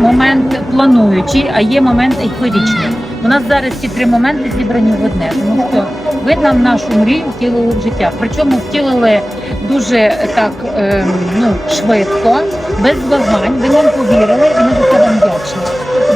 момент плануючий, а є момент ейфорічний. У нас зараз ці три моменти зібрані в одне, тому що ви нам нашу мрію втілили в життя. Причому втілили дуже так ем, ну, швидко, без вагань. Ви нам повірили, і ми за це вам вдячні.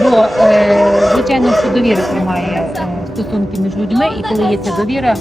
Бо е, звичайно, що довіра тримає е, стосунки між людьми, і коли є ця довіра,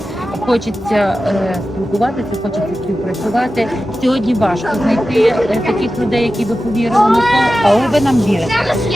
хочеться е, спілкуватися, хочеться співпрацювати. Сьогодні важко знайти е, таких людей, які би повірили на це, але ви нам вірите.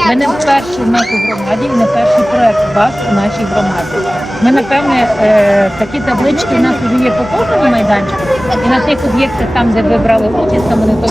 Ми не вперше в нашій громаді, і не перший проект ваш у нашій громаді. Ми напевне е, такі таблички у нас вже є по кожному майданчику, і на тих об'єктах, там, де ви брали участь, там вони то.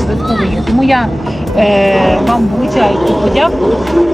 Тому я вам вручають цю подяку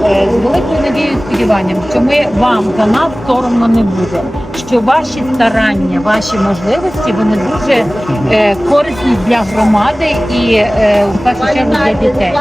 е, з великою надією сподіванням, що ми вам за нас соромно не буде. Що ваші старання, ваші можливості вони дуже е, корисні для громади і е, в першу чергу для дітей.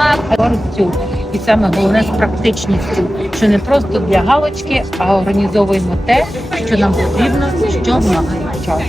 І саме головне з практичністю, що не просто для галочки, а організовуємо те, що нам потрібно, що вимагає час.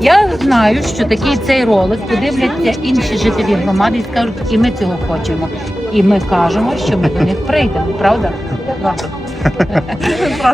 Я знаю, що такий цей ролик подивляться інші жителі громади і скажуть, і ми цього хочемо. І ми кажемо, що ми до них прийдемо, правда?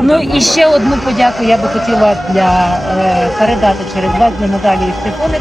Ну і ще одну подяку я би хотіла для е, передати через вас для Наталії Стефоник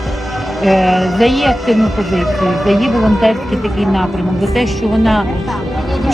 е, за її активну позицію, за її волонтерський такий напрямок, за те, що вона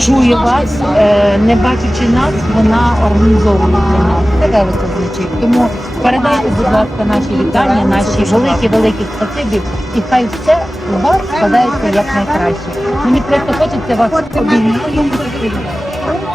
чує вас, е, не бачачи нас, вона організовує для нас. Це велике значить. Тому передайте, будь ласка, наші вітання, наші великі великі спасибі, і хай все у вас складається як найкраще. Мені просто хочеться вас обійняти.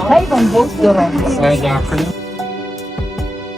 Хай вам Бог здоров'я. Дякую.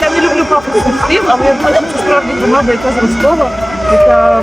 Я не люблю пафосних слів, але я думаю, що справді громада, яка зростова, яка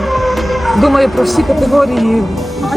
думає про всі категорії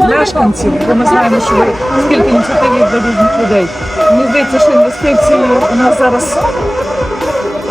мешканців, бо ми знаємо, що ви скільки ініціатив є для різних людей. Мені здається, що інвестиції у нас зараз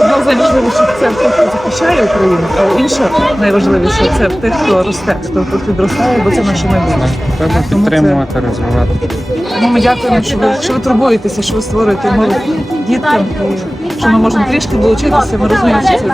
одна з найважливіших це в тих, хто захищає Україну, а інша найважливіше це в тих, хто росте, хто тут підростає, бо це наше майбутнє. Треба підтримувати, розвивати. Тому ми дякуємо, що ви, що ви турбуєтеся, що ви створюєте мову діткам, і що ми можемо трішки долучитися. Ми розуміємо, що це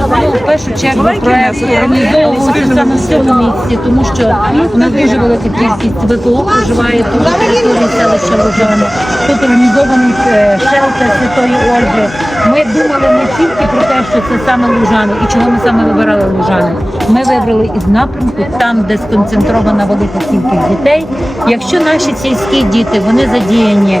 В першу чергу проект організовувався саме цьому місці, тому що у нас дуже велика кількість ВПО проживає тут на території селища Лужани. Тут організований е, шелтер Святої Ольги. Ми думали не тільки про те, що це саме Лужани і чого ми саме вибирали Лужани. Ми вибрали із напрямку там, де сконцентрована велика кількість дітей. Якщо наші сільські діти вони задіяні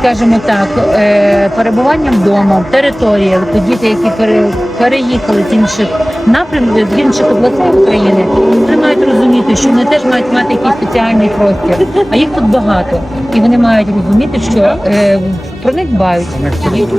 скажімо так, е, перебуванням вдома, в територіях, то діти, які пере- переїхали з інших напрямків, з інших областей України, вони мають розуміти, що вони теж мають мати якийсь спеціальний простір. А їх тут багато, і вони мають розуміти, що е, про них дбають,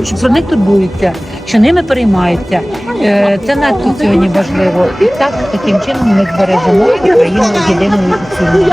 що про них турбуються, що ними переймаються. Е, це надто сьогодні важливо. І так таким чином ми збережемо Україну єдиною і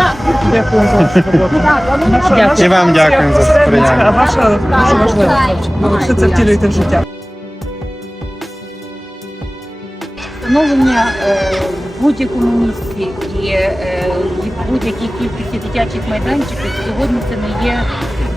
дякую за вашу роботу. Дякую. І вам дякуємо за сприяння. Ваша дуже важлива. Ви все це втілюєте в життя. Встановлення е, в будь-якому місці і е, будь-якій кількості дитячих майданчиків сьогодні це не є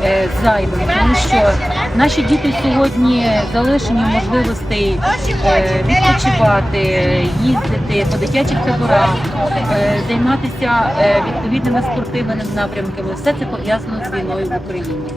е, зайвим, тому що наші діти сьогодні залишені можливостей відпочивати, їздити по дитячих таборах, займатися відповідними спортивними напрямками. Все це пов'язано з війною в Україні.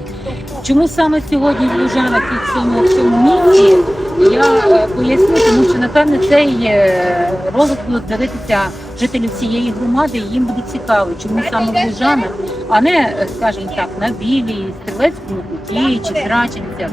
Чому саме сьогодні в Лужанах і в цьому місці я е, поясню, тому що напевне цей е, ролик дивитися жителі всієї громади, і їм буде цікаво, чому саме в Лужанах, а не, скажімо так, на білій, стрілецькому куті чи Траченцях.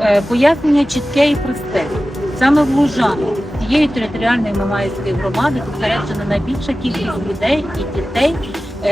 Е, Пояснення чітке і просте. Саме в Лужанах цієї територіальної Мамаївської громади зосереджена найбільша кількість людей і дітей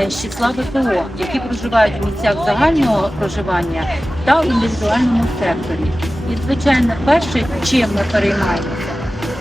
з числа ВПО, які проживають у місцях загального проживання та в індивідуальному секторі. І, звичайно, перше, чим ми переймаємося,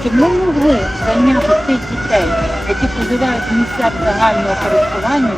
щоб ми могли зайняти тих дітей, які проживають в місцях загального користування,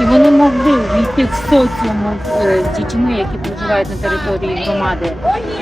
і вони могли війти в соціум е, з дітьми, які проживають на території громади,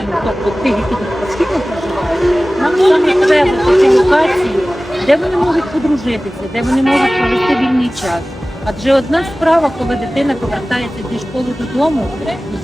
ну, тобто тих, які тут постійно проживають, нам саме треба такі локації, де вони можуть подружитися, де вони можуть провести вільний час. Адже одна справа, коли дитина повертається зі школи додому,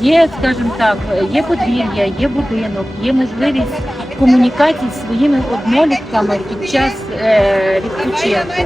є, скажімо так, є подвір'я, є будинок, є можливість комунікацій зі своїми однолітками під час е, відпочинку.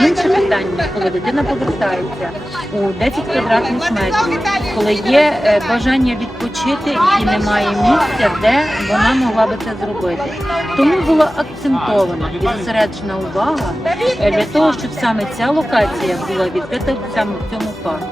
І інше питання, коли дитина повертається у 10 квадратних метрів, коли є е, бажання відпочити і немає місця, де вона могла би це зробити. Тому була акцентована і зосереджена увага е, для того, щоб саме ця локація була відкрита саме в цьому парку.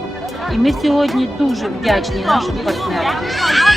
І ми сьогодні дуже вдячні нашим партнерам,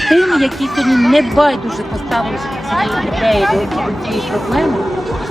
тим, які сьогодні не байдуже поставилися до цієї ідеї, до, цієї проблеми.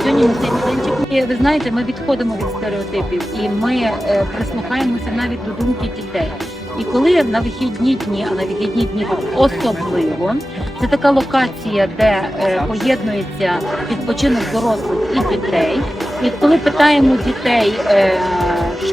Сьогодні ми цей майданчик. І ви знаєте, ми відходимо від стереотипів і ми е, прислухаємося навіть до думки дітей. І коли на вихідні дні, а на вихідні дні особливо, це така локація, де е, поєднується відпочинок дорослих і дітей. І коли питаємо дітей, е,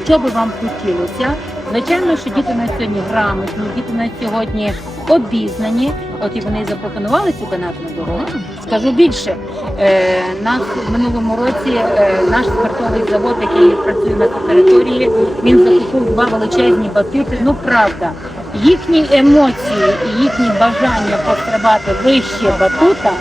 що би вам хотілося, звичайно, що діти на сьогодні грамотні, діти на сьогодні обізнані. От і вони запропонували цю канатну дорогу. Скажу більше, е, нас в минулому році е, наш спиртовий завод, який працює на території, він закупив два величезні батути. Ну правда, їхні емоції і їхні бажання пострибати вище батута.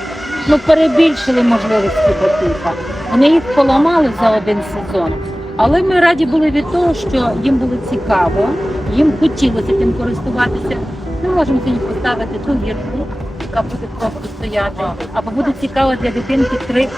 Ну, перебільшили можливості батута. Вони їх поламали за один сезон. Але ми раді були від того, що їм було цікаво, їм хотілося тим користуватися. Ми можемо сьогодні поставити ту гірку, яка буде просто стояти, або буде цікаво для дитинки 3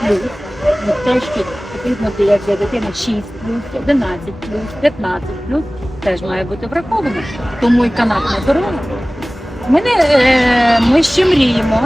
Ну, те, що потрібно для для дитини 6 11 15 теж має бути враховано. Тому і канатна дорога. Ми, не, е, ми ще мріємо.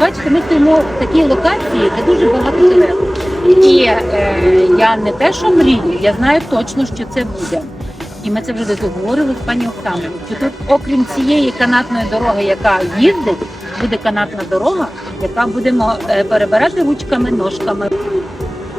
Бачите, ми стоїмо в такій локації, де дуже багато дерев. І е, я не те, що мрію, я знаю точно, що це буде. І ми це вже договорили з пані Оксаною. Що тут, окрім цієї канатної дороги, яка їздить, буде канатна дорога, яка будемо е, перебирати ручками, ножками.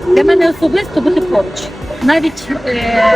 Для мене особисто бути поруч. Навіть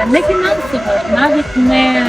не фінансово, навіть не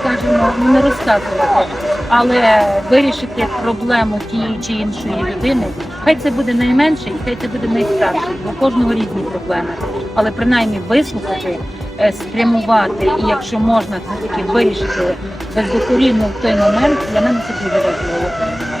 скажімо, не розказувати, але вирішити проблему тієї чи іншої людини. Хай це буде найменше і хай це буде найстарше, бо кожного різні проблеми. Але принаймні вислухати, е, спрямувати і якщо можна це таки вирішити бездокорінно в той момент, для мене це дуже важливо.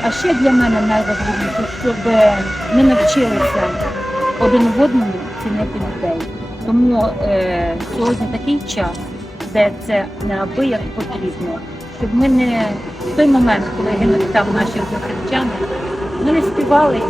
А ще для мене найважливіше, щоб ми навчилися один в одному цінити людей. Тому е, сьогодні такий час, де це неабияк потрібно, щоб ми не в той момент, коли гинуть там наші односельчани, ми не співали,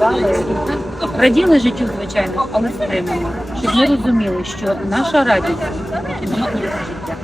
не раділи життю, звичайно, але стримано, щоб ми розуміли, що наша радість життя.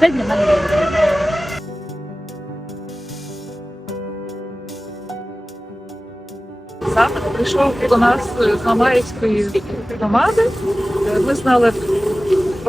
Це для мене. Запит прийшов до нас з Мамаївської громади. Ми знали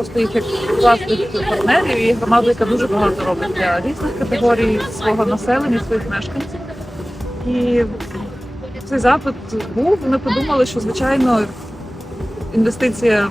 просто їх як власних партнерів і громаду, яка дуже багато робить для різних категорій свого населення, своїх мешканців. І цей запит був. Ми подумали, що звичайно інвестиція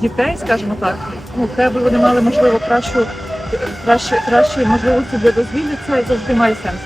дітей, скажімо так, ну те, аби вони мали можливо кращу, краще, кращі можливості для дозвілля, це завжди має сенс.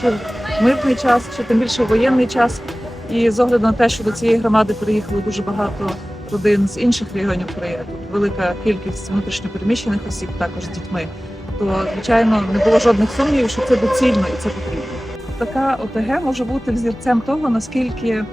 Чи в мирний час, чи тим більше в воєнний час. І з огляду на те, що до цієї громади приїхало дуже багато родин з інших регіонів країни, тут велика кількість внутрішньопереміщених осіб, також з дітьми, то звичайно не було жодних сумнівів, що це доцільно і це потрібно. Така ОТГ може бути взірцем того, наскільки е,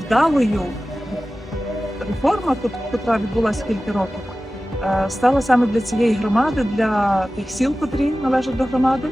вдалою реформа, котра відбулася кілька років, е, стала саме для цієї громади, для тих сіл, котрі належать до громади.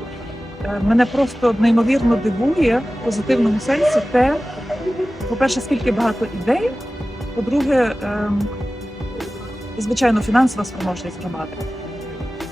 Е, Мене просто неймовірно дивує в позитивному сенсі те, по-перше, скільки багато ідей, по-друге, ем, звичайно, фінансова спроможність громади.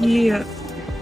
І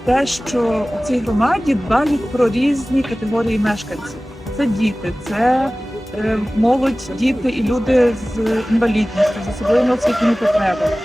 те, що у цій громаді дбають про різні категорії мешканців. Це діти, це е, молодь, діти і люди з інвалідністю, з особливими освітніми потребами.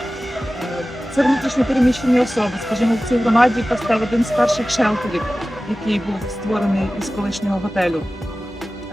Це внутрішньо переміщені особи. Скажімо, в цій громаді постав один з перших шелтерів, який був створений із колишнього готелю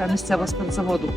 е, місцевого спиртзаводу.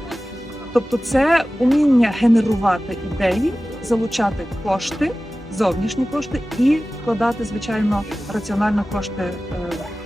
Тобто, це уміння генерувати ідеї, залучати кошти, зовнішні кошти і вкладати, звичайно, раціонально кошти е,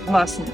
власні.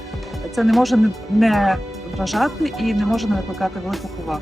Це не може не- вражати і не може не викликати велику повагу.